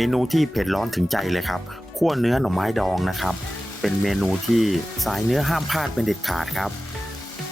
เมนูที่เผ็ดร้อนถึงใจเลยครับคั่วเนื้อหน่อไม้ดองนะครับ เป็นเมนูที่สายเนื้อห้ามพลาดเป็นเด็ดขาดครับ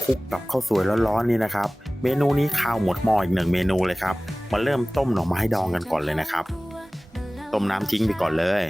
คลุกกับข้าวสวยร้อนๆนี่นะครับ เมนูนี้ข้าวหมดหม้ออีกหนึ่งเมนูเลยครับ มาเริ่มต้มหน่อไม้ดองกันก่อนเลยนะครับ ต้มน้ำทิ้งไปก่อนเลย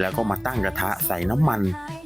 แล้วก็มาตั้งกระทะใส่น้ำมัน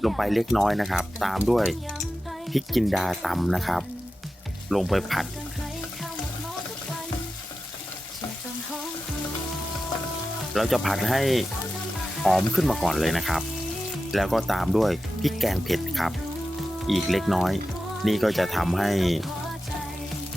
ลงไปเล็กน้อยนะครับ ตามด้วยพริกจินดาตำนะครับ ลงไปผัด เราจะผัดให้หอมขึ้นมาก่อนเลยนะครับ แล้วก็ตามด้วยพริกแกงเผ็ดครับ อีกเล็กน้อย นี่ก็จะทำให้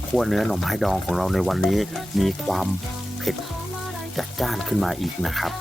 ขั้วเนื้อหน่อไม้ดองของเราในวันนี้มีความเผ็ดจัดจ้านขึ้นมาอีกนะครับ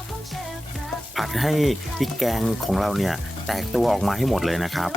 ผัดให้พริกแกงของเราเนี่ยแตกตัวออกมาให้หมดเลยนะครับ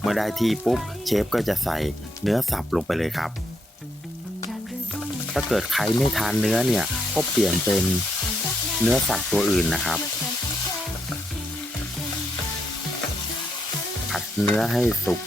เมื่อได้ที่ปุ๊บเชฟก็จะใส่เนื้อสับลงไปเลยครับ ถ้าเกิดใครไม่ทานเนื้อเนี่ยก็เปลี่ยนเป็นเนื้อสัตว์ตัวอื่นนะครับ ผัดเนื้อให้สุก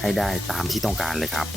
ให้ได้ตามที่ต้องการเลยครับ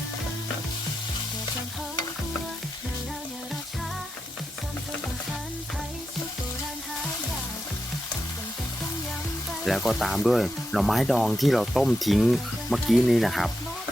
แล้วก็ตามด้วยหน่อไม้ดองที่เราต้มทิ้งเมื่อกี้นี้นะครับ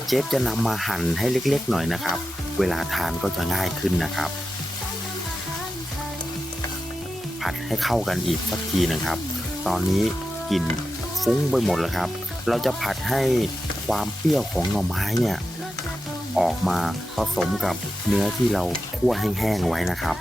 เจฟจะนำมาหั่นให้เล็กๆหน่อยนะครับ เวลาทานก็จะง่ายขึ้นนะครับ ผัดให้เข้ากันอีกสักทีนะครับ ตอนนี้กลิ่นฟุ้งไปหมดแล้วครับ เราจะผัดให้ความเปรี้ยวของหน่อไม้เนี่ยออกมาผสมกับเนื้อที่เราคั่วแห้งๆไว้นะครับ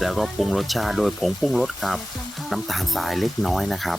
แล้วก็ปรุงรสชาติโดยผงปรุงรสครับ น้ำตาลทรายเล็กน้อยนะครับ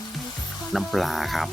น้ำปลาครับ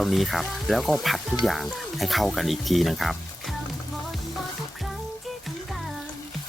ท่านี้ครับ แล้วก็ผัดทุกอย่างให้เข้ากันอีกทีนะครับ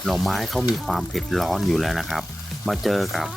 หน่อไม้เขามีความเผ็ดร้อนอยู่แล้วนะครับ มาเจอกับ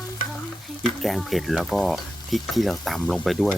พริกแกงเผ็ดแล้วก็พริกที่เราตำลงไปด้วย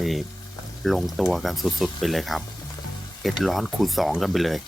ลงตัวกันสุดๆไปเลยครับเผ็ดร้อนคูณสองกันไปเลย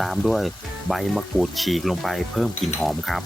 ตามด้วยใบมะกรูดฉีกลงไปเพิ่มกลิ่นหอมครับ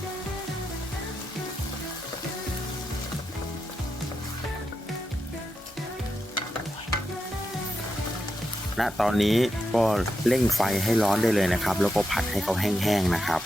ณตอนนี้ก็เร่งไฟให้ร้อนได้เลยนะครับ แล้วก็ผัดให้เขาแห้งๆนะครับ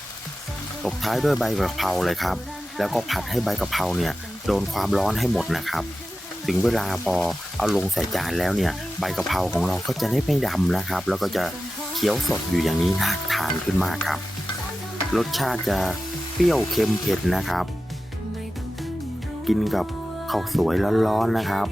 ตบท้ายด้วยใบกะเพราเลยครับ แล้วก็ผัดให้ใบกะเพราเนี่ยโดนความร้อนให้หมดนะครับถึงเวลาพอเอาลงใส่จานแล้วเนี่ยใบกะเพราของเราก็จะได้ไม่ดำนะครับ แล้วก็จะเคี้ยวสดอยู่อย่างนี้น่าทานขึ้นมากครับ รสชาติจะเปรี้ยวเค็มเผ็ดนะครับ กินกับข้าวสวยร้อนๆนะครับ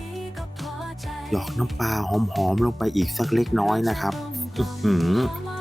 หยอกน้ำปลาหอมๆลงไปอีกสักเล็กน้อยนะครับ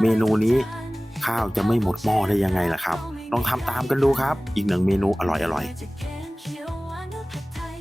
เมนูนี้ข้าวจะไม่หมดหม้อได้ยังไงล่ะครับ ลองทำตามกันดูครับ อีกหนึ่งเมนูอร่อยๆ